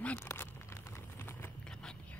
Come on. Come on here.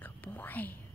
Good boy.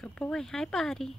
Good boy. Hi, buddy.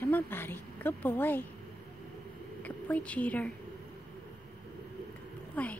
Come on, buddy. Good boy. Good boy, Jeter. Good boy.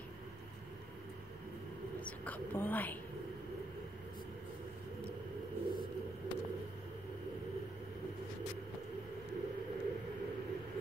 It's a good boy.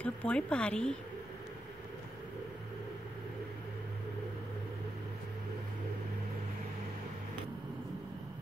Good boy, buddy.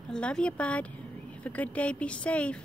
I love you, bud. Have a good day. Be safe.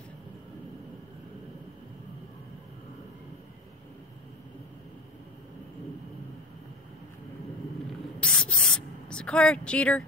Psst, psst. It's a car, Jeter.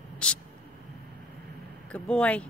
Good boy.